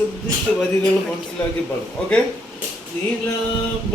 ശ്രദ്ധിച്ച് വരികൾ മനസ്സിലാക്കി പാടും. ഓക്കെ നീലാംബരധര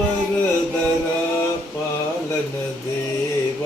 പാലന ദേവ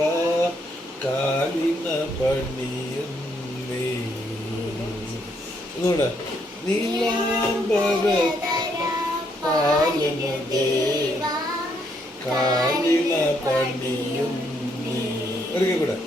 കാലിന പണിയുന്നേ നീലാംബര പാലന ദേവ കാലിന പണിയുന്നേ ഒരിക്കൽ കൂടെ.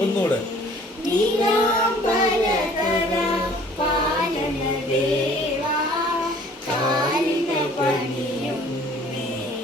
ഒന്നുകൂടെ.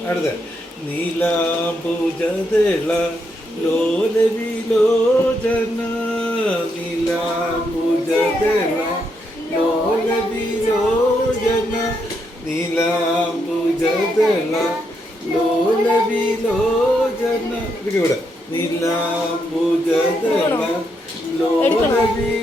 അടുത്ത. നീലാംബുജതള ലോലവിലോചന. നീലാംബുജതള ലോലവിലോചന. നീലാംബുജതള ലോലവിലോചന ഇതൊക്കെ ഇവിടെ. നീലാംബുജതള ലോലവിലോചന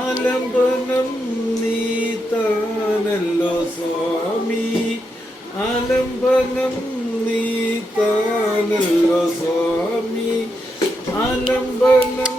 ആലംബനം നീ താനല്ലോ സ്വാമി. ആലംബനം നീ താനല്ലോ സ്വാമി. ആലംബനം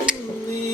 നീ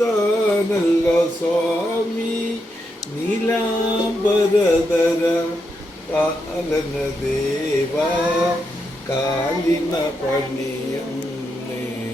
താനല്ലോ സ്വാമി. നീലാംബരധര പാലന ദേവ കാലിന പണിയന്നേ.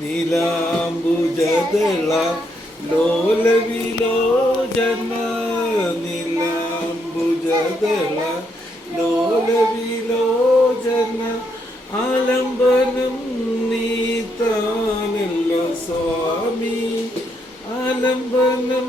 നീലാംബുജതള ലോലവിലോചന. നീലാംബുജതള ലോലവിലോചന. ആലംബനം നീ താനല്ലോ സ്വാമി. ആലംബനം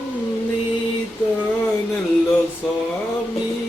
സ്വാമി.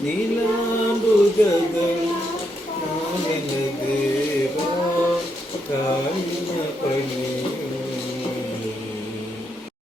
സ്വാമി നീലാംബുജതള ദേവ കാലിന പണിയും